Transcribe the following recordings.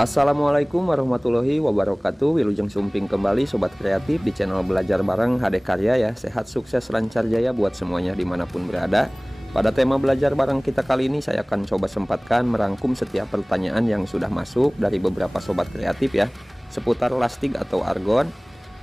Assalamualaikum warahmatullahi wabarakatuh. Wilujeng Sumping kembali Sobat Kreatif di channel Belajar Bareng HD Karya ya. Sehat, sukses, lancar jaya buat semuanya di mana pun berada. Pada tema Belajar Bareng kita kali ini saya akan coba sempatkan merangkum setiap pertanyaan yang sudah masuk dari beberapa Sobat Kreatif ya. Seputar lastik atau argon.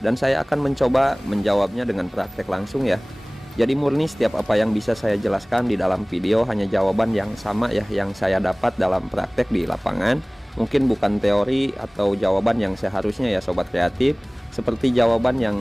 Dan saya akan mencoba menjawabnya dengan praktek langsung ya. Jadi murni setiap apa yang bisa saya jelaskan di dalam video hanya jawaban yang sama ya yang saya dapat dalam praktek di lapangan mungkin bukan teori atau jawaban yang seharusnya ya sobat kreatif. Seperti jawaban yang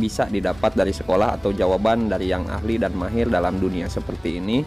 bisa didapat dari sekolah atau jawaban dari yang ahli dan mahir dalam dunia seperti ini.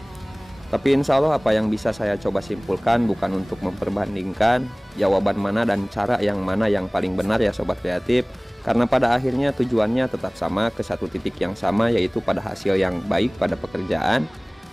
Tapi insya Allah apa yang bisa saya coba simpulkan bukan untuk memperbandingkan jawaban mana dan cara yang mana yang paling benar ya sobat kreatif. Karena pada akhirnya tujuannya tetap sama ke satu titik yang sama yaitu pada hasil yang baik pada pekerjaan.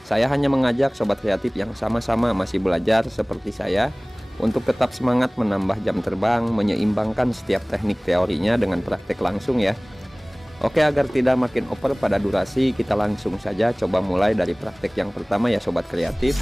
Saya hanya mengajak sobat kreatif yang sama-sama masih belajar seperti saya untuk tetap semangat menambah jam terbang, menyeimbangkan setiap teknik teorinya dengan praktek langsung ya. Oke, agar tidak makin over pada durasi, kita langsung saja coba mulai dari praktek yang pertama ya sobat kreatif.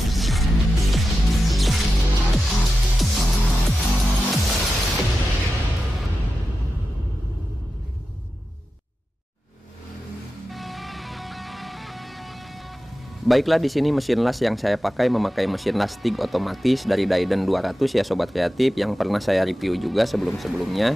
Baiklah di sini mesin las yang saya pakai memakai mesin las TIG otomatis dari Daiden 200 ya sobat kreatif yang pernah saya review juga sebelum-sebelumnya.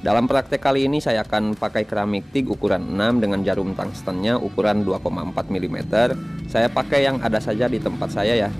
Dalam praktek kali ini saya akan pakai keramik TIG ukuran 6 dengan jarum tungstennya ukuran 2,4 mm. Saya pakai yang ada saja di tempat saya ya.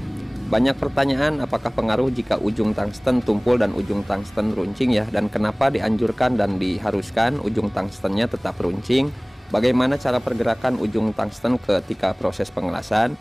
Banyak pertanyaan apakah pengaruh jika ujung tungsten tumpul dan ujung tungsten runcing ya dan kenapa dianjurkan dan diharuskan ujung tungstennya tetap runcing Bagaimana cara pergerakan ujung tungsten ketika proses pengelasan?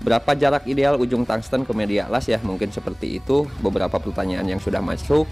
Berapa jarak ideal ujung tungsten ke media las ya? Mungkin seperti itu beberapa pertanyaan yang sudah masuk.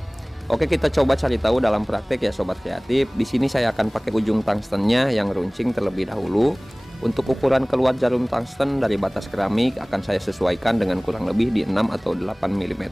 Oke, kita coba cari tahu dalam praktek ya sobat kreatif. Di sini saya akan pakai ujung tungstennya yang runcing terlebih dahulu. Untuk ukuran keluar jarum tungsten dari batas keramik akan saya sesuaikan dengan kurang lebih di 6 atau 8 mm.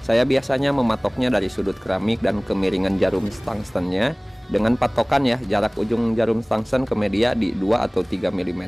Saya biasanya mematoknya dari sudut keramik dan kemiringan jarum tungstennya dengan patokan ya jarak ujung jarum tungsten ke media di 2 atau 3 mm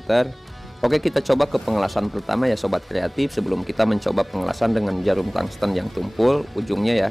Oke kita coba ke pengelasan pertama ya sobat kreatif. Sebelum kita mencoba pengelasan dengan jarum tungsten yang tumpul ujungnya ya.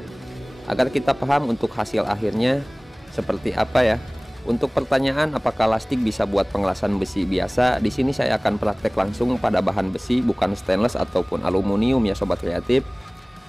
Agar kita paham untuk hasil akhirnya seperti apa ya. Untuk pertanyaan apakah lastik bisa buat pengelasan besi biasa? Di sini saya akan praktek langsung pada bahan besi bukan stainless ataupun aluminium ya sobat kreatif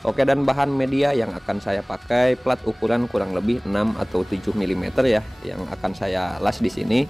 Oke dan bahan media yang akan saya pakai plat ukuran kurang lebih 6 atau 7 mm ya yang akan saya las di sini.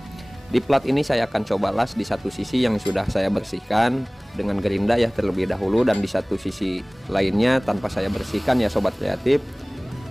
Di plat ini saya akan coba las di satu sisi yang sudah saya bersihkan dengan gerinda ya terlebih dahulu dan di satu sisi lainnya tanpa saya bersihkan ya sobat kreatif.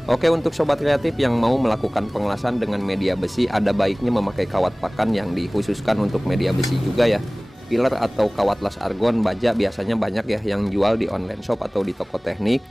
Oke untuk sobat kreatif yang mau melakukan pengelasan dengan media besi ada baiknya memakai kawat pakan yang dikhususkan untuk media besi juga ya Pilar atau kawat las argon baja biasanya banyak ya yang jual di online shop atau di toko teknik.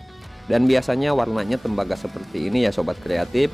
Dan biasanya warnanya tembaga seperti ini ya sobat kreatif.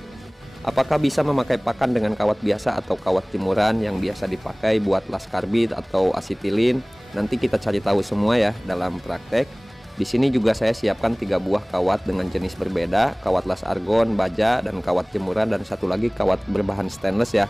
Apakah bisa memakai pakan dengan kawat biasa atau kawat jemuran yang biasa dipakai buat las karbit atau asetilin nanti kita cari tahu semua ya dalam praktek. Di sini juga saya siapkan tiga buah kawat dengan jenis berbeda kawat las argon baja dan kawat jemuran dan satu lagi kawat berbahan stainless ya.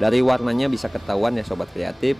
Dari warnanya bisa ketahuan ya sobat kreatif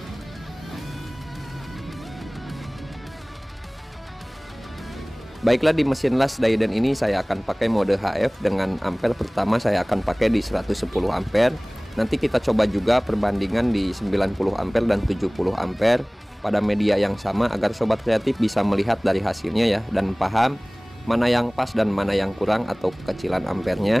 Baiklah di mesin las Daiden ini saya akan pakai mode HF dengan ampere pertama saya akan pakai di 110 ampere. Nanti kita coba juga perbandingan di 90 ampere dan 70 ampere pada media yang sama agar sobat kreatif bisa melihat dari hasilnya ya dan paham mana yang pas dan mana yang kurang atau kekecilan ampernya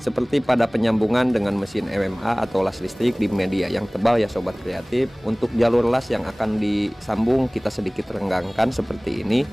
seperti pada penyambungan dengan mesin MMA atau las listrik di media yang tebal ya sobat kreatif. Untuk jalur las yang akan disambung kita sedikit renggangkan seperti ini.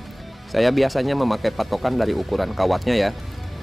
Saya biasanya memakai patokan dari ukuran kawatnya ya.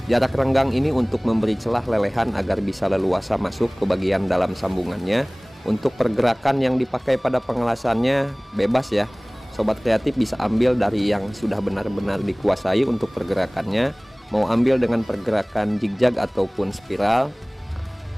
Jarak renggang ini untuk memberi celah lelehan agar bisa leluasa masuk ke bagian dalam sambungannya. Untuk pergerakan yang dipakai pada pengelasannya bebas ya. Sobat kreatif bisa ambil dari yang sudah benar-benar dikuasai untuk pergerakannya mau ambil dengan pergerakan zigzag ataupun spiral?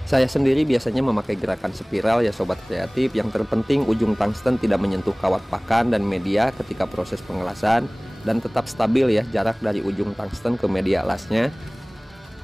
Saya sendiri biasanya memakai gerakan spiral ya sobat kreatif. Yang terpenting ujung tungsten tidak menyentuh kawat pakan dan media ketika proses pengelasan dan tetap stabil ya jarak dari ujung tungsten ke media lasnya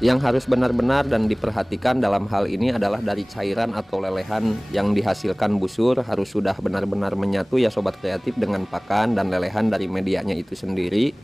yang harus benar-benar dan diperhatikan dalam hal ini adalah dari cairan atau lelehan yang dihasilkan busur harus sudah benar-benar menyatu ya sobat kreatif dengan pakan dan lelehan dari medianya itu sendiri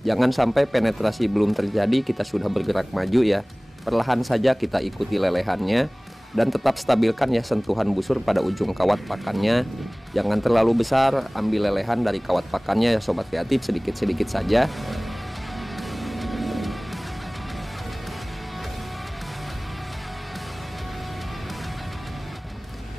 Jangan sampai penetrasi belum terjadi kita sudah bergerak maju ya. Perlahan saja kita ikuti lelehannya dan tetap stabilkan ya sentuhan busur pada ujung kawat pakannya. Jangan terlalu besar, ambil lelehan dari kawat pakannya ya sobat kreatif sedikit-sedikit saja.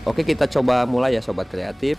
Oke kita coba mulai ya sobat kreatif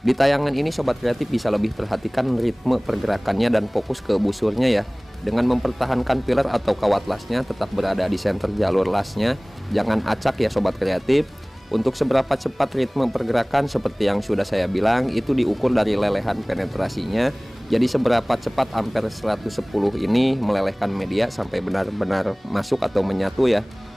di tayangan ini Sobat Kreatif bisa lebih perhatikan ritme pergerakannya dan fokus ke busurnya ya. Dengan mempertahankan pilar atau kawat lasnya tetap berada di center jalur lasnya. Jangan acak ya Sobat Kreatif. Untuk seberapa cepat ritme pergerakan seperti yang sudah saya bilang itu diukur dari lelehan penetrasinya. Jadi seberapa cepat ampere 110 ini melelehkan media sampai benar-benar masuk atau menyatu ya.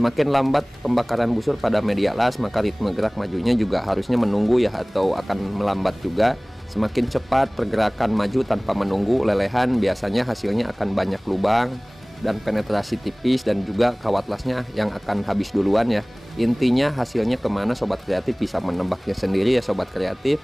Semakin lambat pembakaran busur pada media las, maka ritme gerak majunya juga harusnya menunggu ya atau akan melambat juga. Semakin cepat pergerakan maju tanpa menunggu lelehan, biasanya hasilnya akan banyak lubang dan penetrasi tipis dan juga kawat lasnya yang akan habis duluan ya. Intinya hasilnya ke mana sobat kreatif bisa menembaknya sendiri ya sobat kreatif.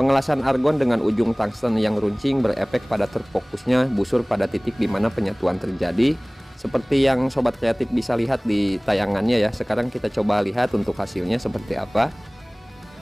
Pengelasan argon dengan ujung tungsten yang runcing berefek pada terfokusnya busur pada titik di mana penyatuan terjadi seperti yang sobat kreatif bisa lihat di tayangannya ya sekarang kita coba lihat untuk hasilnya seperti apa.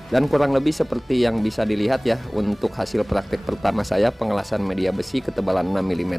Dan kurang lebih seperti yang bisa dilihat ya untuk hasil praktek pertama saya pengelasan media besi ketebalan 6 mm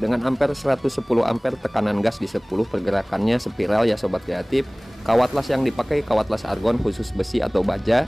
dengan ampere 110 ampere tekanan gas di 10 pergerakannya spiral ya sobat kreatif. Kawat las yang dipakai kawat las argon khusus besi atau baja.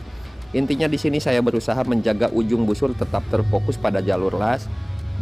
Intinya di sini saya berusaha menjaga ujung busur tetap terfokus pada jalur las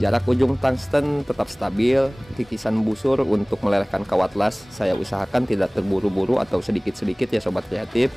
Jarak ujung tungsten tetap stabil, tikisan busur untuk melelehkan kawat las saya usahakan tidak terburu-buru atau sedikit-sedikit ya sobat kreatif.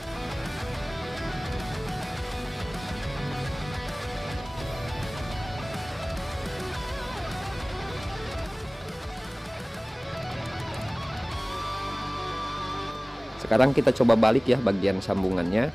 Sekarang kita coba balik ya bagian sambungannya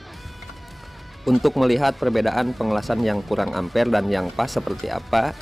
untuk melihat perbedaan pengelasan yang kurang ampere dan yang pas seperti apa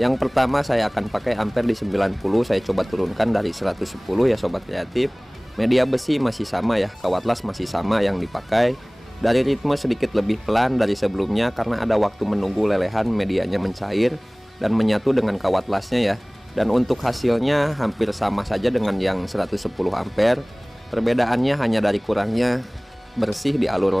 Yang pertama saya akan pakai ampere di 90 Saya coba turunkan dari 110 ya sobat kreatif. Media besi masih sama ya Kawat las masih sama yang dipakai. Dari ritme sedikit lebih pelan dari sebelumnya Karena ada waktu menunggu lelehan medianya mencair Dan menyatu dengan kawat lasnya ya. Dan untuk hasilnya hampir sama saja dengan yang 110 ampere Perbedaannya hanya dari kurangnya bersih di alur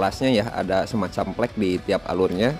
lasnya ya Ada semacam plek di tiap alurnya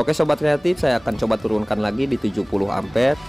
Oke sobat kreatif saya akan coba turunkan lagi di 70 ampere.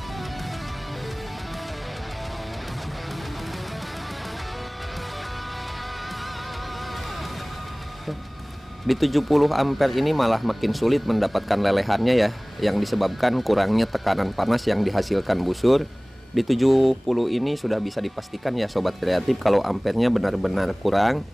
Di 70 ampere ini malah makin sulit mendapatkan lelehannya ya Yang disebabkan kurangnya tekanan panas yang dihasilkan busur. Di 70 ini sudah bisa dipastikan ya sobat kreatif kalau ampernya benar-benar kurang.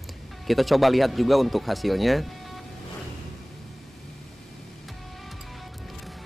Kita coba lihat juga untuk hasilnya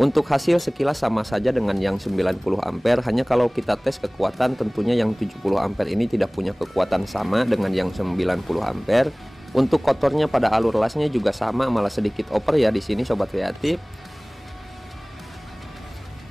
Untuk hasil sekilas sama saja dengan yang 90 ampere, hanya kalau kita tes kekuatan tentunya yang 70 ampere ini tidak punya kekuatan sama dengan yang 90 ampere. Untuk kotornya pada alur lasnya juga sama, malah sedikit over ya di sini sobat kreatif.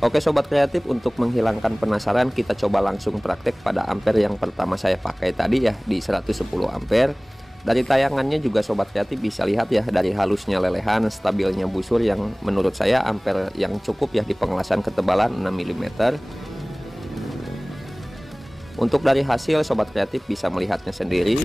Oke sobat kreatif, untuk menghilangkan penasaran kita coba langsung praktek pada ampere yang pertama saya pakai tadi ya di 110 ampere. Dari tayangannya juga sobat kreatif bisa lihat ya dari halusnya lelehan, stabilnya busur yang menurut saya ampere yang cukup ya di pengelasan ketebalan 6 mm. Untuk dari hasil sobat kreatif bisa melihatnya sendiri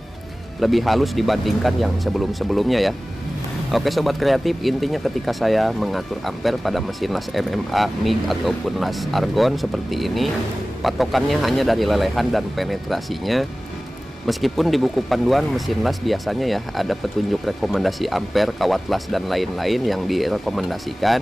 lebih halus dibandingkan yang sebelum-sebelumnya ya. Oke sobat kreatif, intinya ketika saya mengatur ampere pada mesin las MMA, MIG ataupun las argon seperti ini, patokannya hanya dari lelehan dan penetrasinya Meskipun di buku panduan mesin las biasanya ya ada petunjuk rekomendasi ampere, kawat las dan lain-lain yang direkomendasikan.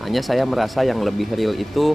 Hanya saya merasa yang lebih real itu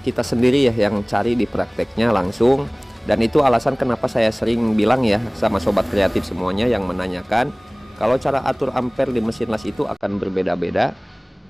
kita sendiri ya yang cari di prakteknya langsung dan itu alasan kenapa saya sering bilang ya sama sobat kreatif semuanya yang menanyakan kalau cara atur ampere di mesin las itu akan berbeda-beda.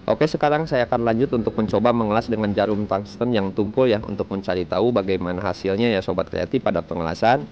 Oke sekarang saya akan lanjut untuk mencoba mengelas dengan jarum tungsten yang tumpul ya untuk mencari tahu bagaimana hasilnya ya sobat kreatif pada pengelasan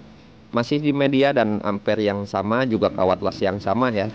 masih di media dan ampere yang sama juga kawat las yang sama ya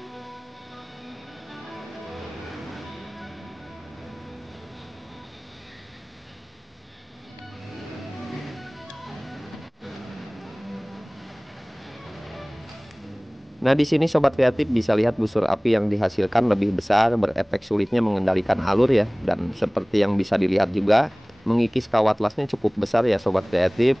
Nah, di sini sobat kreatif bisa lihat busur api yang dihasilkan lebih besar, berefek sulitnya mengendalikan alur ya. Dan seperti yang bisa dilihat juga, mengikis kawat lasnya cukup besar ya sobat kreatif.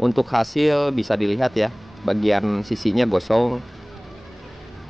Untuk hasil bisa dilihat ya, bagian sisinya gosong.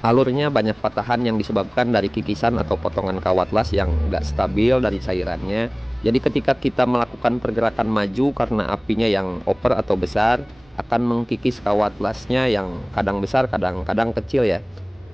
Alurnya banyak patahan yang disebabkan dari kikisan atau potongan kawat las yang nggak stabil dari cairannya. Jadi ketika kita melakukan pergerakan maju karena apinya yang over atau besar, akan mengkikis kawat lasnya yang kadang besar kadang-kadang kecil ya.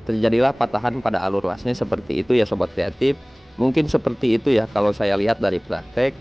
Terjadilah patahan pada alur lasnya seperti itu ya sobat kreatif. Mungkin seperti itu ya kalau saya lihat dari praktek.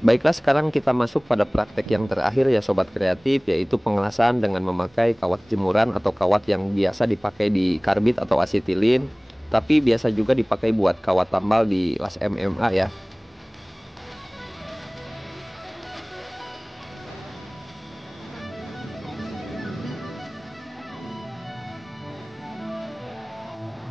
Baiklah sekarang kita masuk pada praktek yang terakhir ya sobat kreatif yaitu pengelasan dengan memakai kawat jemuran atau kawat yang biasa dipakai di karbit atau asetilin tapi biasa juga dipakai buat kawat tambal di las MMA ya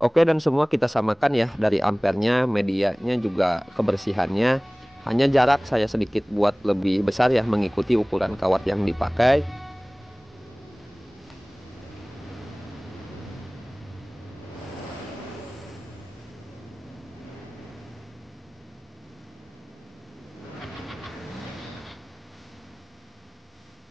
Oke dan semua kita samakan ya dari ampernya, medianya juga kebersihannya. Hanya jarak saya sedikit buat lebih besar ya mengikuti ukuran kawat yang dipakai.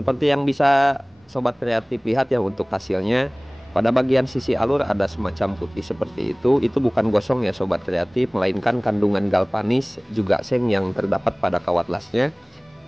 Seperti yang bisa sobat kreatif lihat ya untuk hasilnya pada bagian sisi alur ada semacam putih seperti itu. Itu bukan gosong ya sobat kreatif melainkan kandungan galvanis juga seng yang terdapat pada kawat lasnya.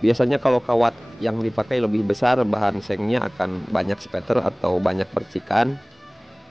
Biasanya kalau kawat yang dipakai lebih besar bahan sengnya akan banyak spatter atau banyak percikan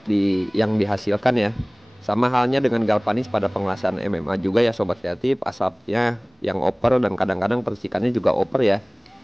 di yang dihasilkan ya. Sama halnya dengan galvanis pada pengelasan MMA juga ya sobat kreatif. Asapnya yang oper dan kadang-kadang percikannya juga oper ya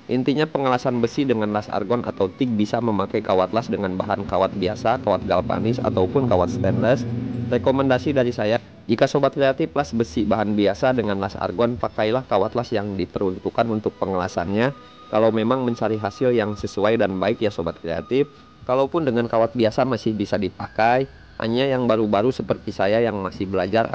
Intinya pengelasan besi dengan las argon atau TIG bisa memakai kawat las dengan bahan kawat biasa, kawat galvanis ataupun kawat stainless. Rekomendasi dari saya, jika sobat kreatif las besi bahan biasa dengan las argon, pakailah kawat las yang diperuntukkan untuk pengelasannya. Kalau memang mencari hasil yang sesuai dan baik ya sobat kreatif. Kalaupun dengan kawat biasa masih bisa dipakai, hanya yang baru-baru seperti saya yang masih belajar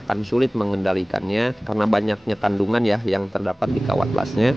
akan sulit mengendalikannya karena banyaknya kandungan ya yang terdapat di kawat lasnya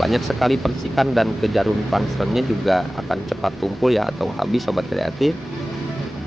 banyak sekali percikan dan kejarum tungstennya juga akan cepat tumpul ya atau habis sobat kreatif.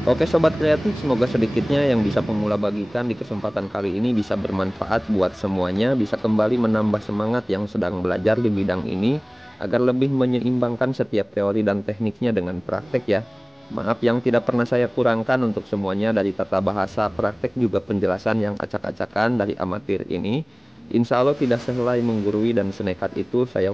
Oke sobat kreatif semoga sedikitnya yang bisa pemula bagikan di kesempatan kali ini bisa bermanfaat buat semuanya bisa kembali menambah semangat yang sedang belajar di bidang ini agar lebih menyeimbangkan setiap teori dan tekniknya dengan praktek ya Maaf yang tidak pernah saya kurangkan untuk semuanya dari tata bahasa praktek juga penjelasan yang acak-acakan dari amatir ini Insya Allah tidak selai menggurui dan senekat itu saya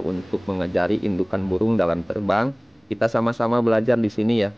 untuk mengajari indukan burung dalam terbang. Kita sama-sama belajar di sini ya.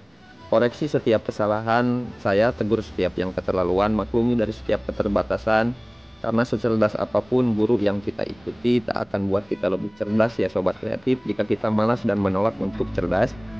Koreksi setiap kesalahan, saya tegur setiap yang keterlaluan, maklumi dari setiap keterbatasan. Karena secerdas apa pun guru yang kita ikuti tak akan buat kita lebih cerdas ya sobat kreatif jika kita malas dan menolak untuk cerdas.